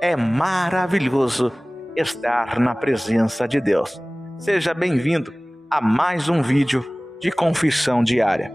é maravilhoso estar na presença de Deus. Seja bem-vindo a mais um vídeo de confissão diária.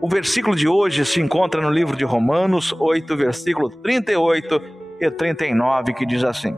O versículo de hoje se encontra no livro de Romanos 8, versículo 38 e 39, que diz assim: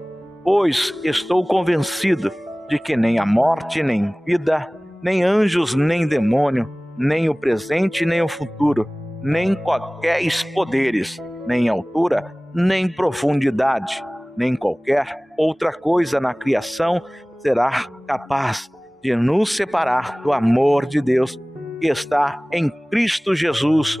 Pois estou convencido de que nem a morte, nem vida, nem anjos, nem demônio, nem o presente, nem o futuro, nem qualquer poderes, nem altura, nem profundidade, nem qualquer outra coisa na criação será capaz de nos separar do amor de Deus que está em Cristo Jesus,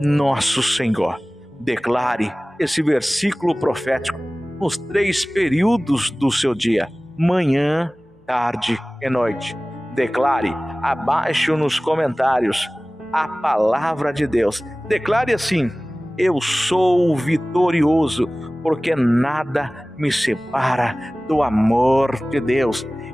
nosso Senhor. Declare esse versículo profético nos três períodos do seu dia: manhã, tarde e noite. Declare abaixo nos comentários a palavra de Deus. Declare assim: Eu sou vitorioso, porque nada me separa do amor de Deus.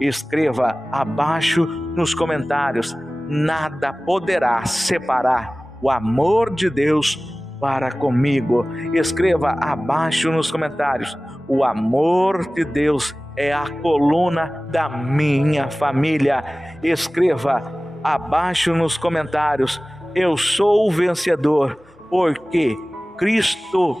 Escreva abaixo nos comentários: Nada poderá separar o amor de Deus para comigo. Escreva abaixo nos comentários: O amor de Deus é a coluna da minha família. Escreva abaixo nos comentários: Eu sou vencedor, porque Cristo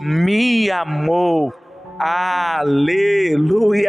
me amou. Aleluia!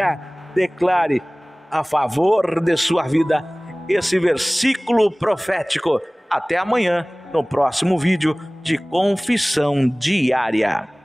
Declare a favor de sua vida esse versículo profético. Até amanhã, no próximo vídeo de Confissão Diária.